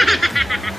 Ha ha ha ha!